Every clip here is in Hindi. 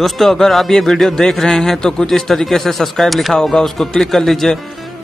दोस्तों, अगर आप ये वीडियो देख रहे हैं तो कुछ इस तरीके से सब्सक्राइब लिखा होगा, उसको क्लिक कर लीजिए।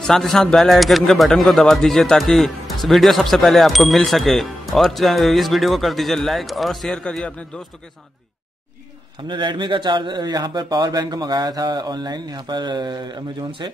साथ ही साथ बेल आइकन के बटन को दबा दीजिए, ताकि वीडियो सबसे पहले आपको मिल सके। और इस वीडियो को कर दीजिए लाइक और शेयर करिए अपने दोस्तों के साथ भी। हमने रेडमी का चार्ज यहाँ पर पावर बैंक मंगाया था ऑनलाइन यहाँ पर अमेजोन से।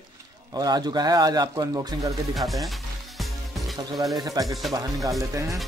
और आ चुका है, आज आपको अनबॉक्सिंग करके दिखाते हैं। सबसे पहले इसे पैकेट से बाहर निकाल लेते हैं।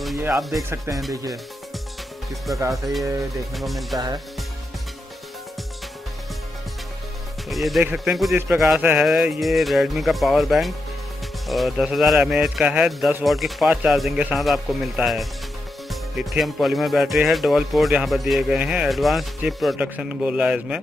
तो ये आप देख सकते हैं, देखिए, किस प्रकार से ये देखने को मिलता है। तो ये देख सकते हैं कुछ इस प्रकार से है। ये रेडमी का पावर बैंक और दस हज़ार एम का है। दस वोल्ट की फास्ट चार्जिंग के साथ आपको मिलता है। लिथियम पॉलीमर बैटरी है। डबल पोर्ट यहाँ पर दिए गए हैं। एडवांस चिप प्रोटेक्शन बोल रहा है इसमें।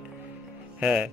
है।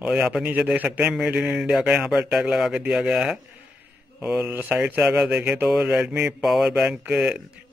और यहाँ पर नीचे देख सकते हैं मेड इन इंडिया का यहाँ पर टैग लगा के दिया गया है। और साइड से अगर देखें तो रेडमी पावर बैंक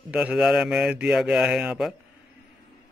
दस हज़ार एम दिया गया है यहाँ पर।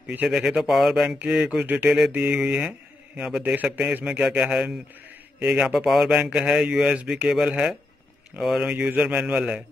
पीछे देखें तो पावर बैंक की कुछ डिटेलें दी हुई हैं। यहाँ पर देख सकते हैं इसमें क्या क्या है। एक यहाँ पर पावर बैंक है यूएसबी केबल है और यूज़र मैनुअल है।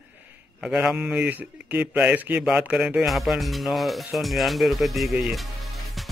अगर हम इसकी प्राइस की बात करें तो यहाँ पर नौ सौ निन्यानवे रुपये दी गई है।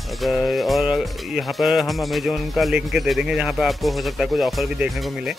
अगर और यहाँ पर हम अमेजोन का लिंक दे देंगे, जहाँ पर आपको हो सकता है कुछ ऑफ़र भी देखने को मिले।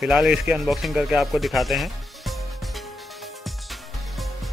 फ़िलहाल इसकी अनबॉक्सिंग करके आपको दिखाते हैं।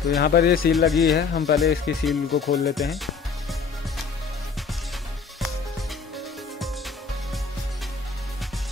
तो यहाँ पर ये सील लगी है। हम पहले इसकी सील को खोल लेते हैं।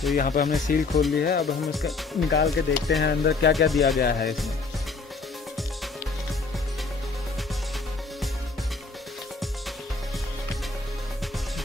तो यहाँ पर हमने सील खोल ली है। अब हम इसका निकाल के देखते हैं अंदर क्या क्या दिया गया है इसमें।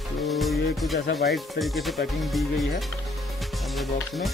तो ये कुछ ऐसा वाइट तरीके से पैकिंग दी गई है। हमने बॉक्स में।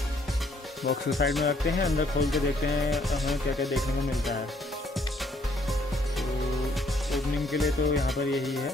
बॉक्स को साइड में रखते हैं, अंदर खोल के देखते हैं हमें क्या क्या देखने को मिलता है। तो ओपनिंग के लिए तो यहाँ पर यही है।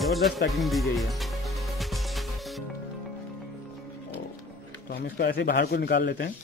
ज़बरदस्त पैकिंग दी गई है। तो हम इसको ऐसे बाहर को निकाल लेते हैं।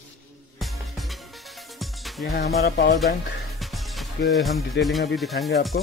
यह है हमारा पावर बैंक इसके हम डिटेलिंग अभी दिखाएँगे आपको।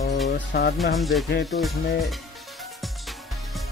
और साथ में हम देखें तो इसमें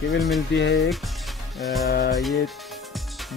केबल मिलती है एक। ये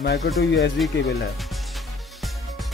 माइक्रो टू यू केबल है।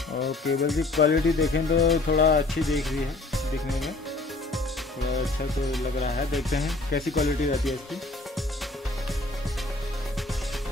और केबल की क्वालिटी देखें तो थोड़ा अच्छी देख रही है, दिखने में। थोड़ा अच्छा तो लग रहा है, देखते हैं कैसी क्वालिटी रहती है इसकी।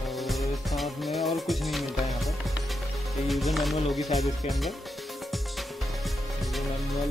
और साथ में और कुछ नहीं मिलता यहाँ पर। ये यूज़र मैनुअल होगी शायद इसके अंदर। यूज़र मैनुअल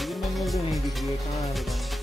यूज़र मैनुअल तो नहीं दिख रही है, कहाँ है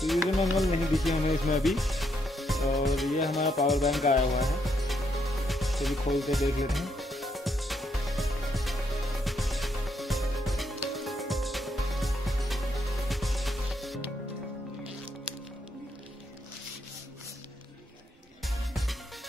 तो मैनुअल नहीं दिखी हमें इसमें अभी। और ये हमारा पावर बैंक आया हुआ है। चलिए खोल के देख लेते हैं।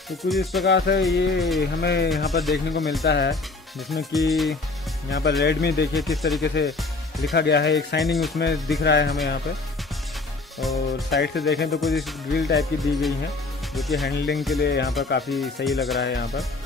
तो कुछ इस प्रकार से ये हमें यहाँ पर देखने को मिलता है, जिसमें कि यहाँ पर रेडमी देखिए किस तरीके से लिखा गया है। एक साइनिंग उसमें दिख रहा है हमें यहाँ पर। और साइड से देखें तो कुछ इस ग्रिल टाइप की दी गई हैं, जो कि हैंडलिंग के लिए यहाँ पर काफ़ी सही लग रहा है यहाँ पर।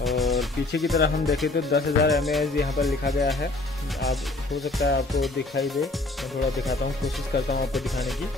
और पीछे की तरफ़ हम देखें तो दस हज़ार एम यहाँ पर लिखा गया है। आप, हो सकता है आपको दिखाई दे, मैं थोड़ा दिखाता हूँ, कोशिश करता हूँ आपको दिखाने की।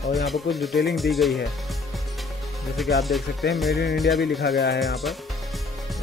और यहाँ पर कुछ डिटेलिंग दी गई है। जैसे कि आप देख सकते हैं मेड इन इंडिया भी लिखा गया है यहाँ पर।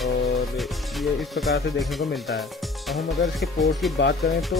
और ये इस प्रकार से देखने को मिलता है। अब हम अगर इसके पोर्ट की बात करें तो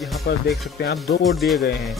यहाँ पर देख सकते हैं, आप दो पोर्ट दिए गए हैं।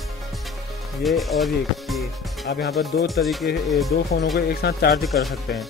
ये और ये ये। आप यहाँ पर दो तरीके दो फ़ोनों को एक साथ चार्ज कर सकते हैं।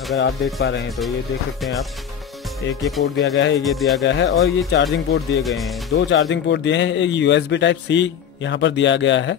अगर आप देख पा रहे हैं तो ये देख सकते हैं आप। एक ये पोर्ट दिया गया है ये दिया गया है और ये चार्जिंग पोर्ट दिए गए हैं। दो चार्जिंग पोर्ट दिए हैं, एक यूएसबी टाइप सी यहाँ पर दिया गया है,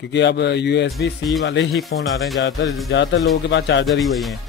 क्योंकि अब यू सी वाले ही फ़ोन आ रहे हैं। ज़्यादातर ज़्यादातर लोगों के पास चार्जर ही वही हैं।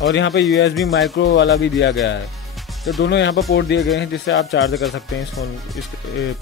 और यहाँ पर यू एस बी माइक्रो वाला भी दिया गया है। तो दोनों यहाँ पर पोर्ट दिए गए हैं, जिससे आप चार्ज कर सकते हैं इस फ़ोन इस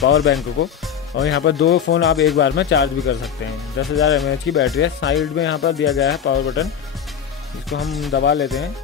पावर बैंक को। और यहाँ पर दो फ़ोन आप एक बार में चार्ज भी कर सकते हैं। दस हज़ार एम की बैटरी है। साइड में यहाँ पर दिया गया है पावर बटन इसको हम दबा लेते हैं।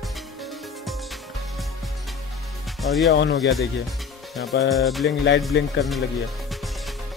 और ये ऑन हो गया, देखिए। यहाँ पर ब्लिंक लाइट ब्लिंक करने लगी है।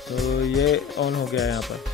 तो ये ऑन हो गया है यहाँ पर।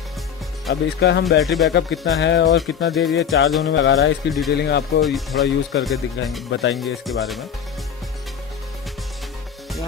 अब इसका हम बैटरी बैकअप कितना है और कितना देर ये चार्ज होने में लगा रहा है, इसकी डिटेलिंग आपको थोड़ा यूज़ करके दिखाएँगे बताएँगे इसके बारे में।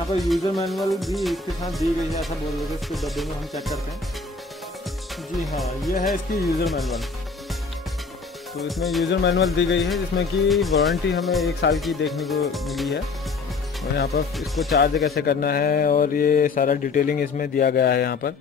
यहाँ पर यूज़र मैनुअल भी इसके साथ दी गई है, ऐसा बोल रहे थे, इसको डब्बे में हम चेक करते हैं। जी हाँ ये है इसकी यूज़र मैनुअल तो इसमें यूज़र मैनुअल दी गई है, जिसमें कि वारंटी हमें एक साल की देखने को मिली है। और यहाँ पर इसको चार्ज कैसे करना है, और ये सारा डिटेलिंग इसमें दिया गया है यहाँ पर।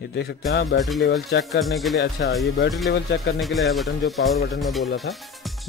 ये देख सकते हैं बैटरी लेवल चेक करने के लिए अच्छा ये बैटरी लेवल चेक करने के लिए है बटन जो पावर बटन में बोल रहा था।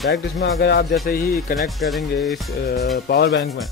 डायरेक्ट इसमें अगर आप जैसे ही कनेक्ट करेंगे इस पावर बैंक में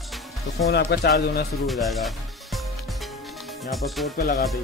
तो फ़ोन आपका चार्ज होना शुरू हो जाएगा। यहाँ पर पोर्ट पे लगा दी।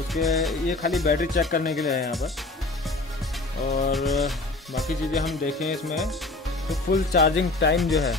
उसके, ये खाली बैटरी चेक करने के लिए है यहाँ पर। और, बाकी चीज़ें हम देखें इसमें। तो फुल चार्जिंग टाइम जो है,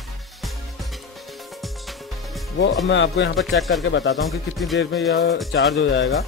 वो अब मैं आपको यहाँ पर चेक करके बताता हूँ कि कितनी देर में यह चार्ज हो जाएगा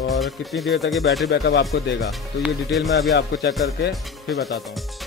और कितनी देर तक ये बैटरी बैकअप आपको देगा। तो ये डिटेल मैं अभी आपको चेक करके फिर बताता हूँ।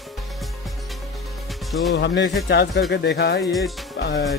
तो हमने इसे चार्ज करके देखा है, ये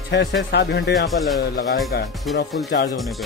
छः से सात घंटे यहाँ पर लगाएगा, पूरा फुल चार्ज होने पे।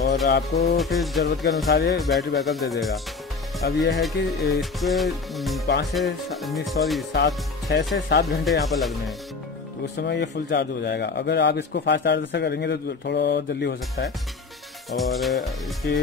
और आपको फिर ज़रूरत के अनुसार ये बैटरी बैकअप दे देगा। अब ये है कि इस पर पाँच से सॉरी सात छः से सात घंटे यहाँ पर लगने हैं। तो उस समय ये फुल चार्ज हो जाएगा। अगर आप इसको फास्ट चार्ज से करेंगे तो थोड़ा और जल्दी हो सकता है। और इसके,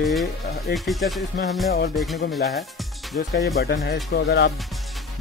एक फीचर इसमें हमने और देखने को मिला है, जो इसका ये बटन है, इसको अगर आप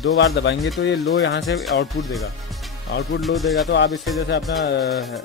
दो बार दबाएँगे तो ये लो यहाँ से आउटपुट देगा। आउटपुट लो देगा तो आप इससे जैसे अपना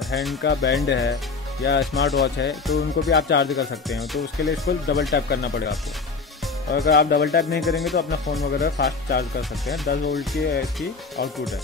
हैंड का बैंड है या स्मार्ट वॉच है तो उनको भी आप चार्ज कर सकते हैं। तो उसके लिए इसको डबल टैप करना पड़ेगा आपको। और अगर आप डबल टैप नहीं करेंगे तो अपना फ़ोन वगैरह फास्ट चार्ज कर सकते हैं। दस वोल्ट की इसकी आउटपुट है।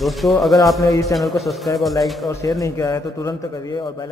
दोस्तों, अगर आपने इस चैनल को सब्सक्राइब और लाइक और शेयर नहीं किया है तो तुरंत करिए और बेल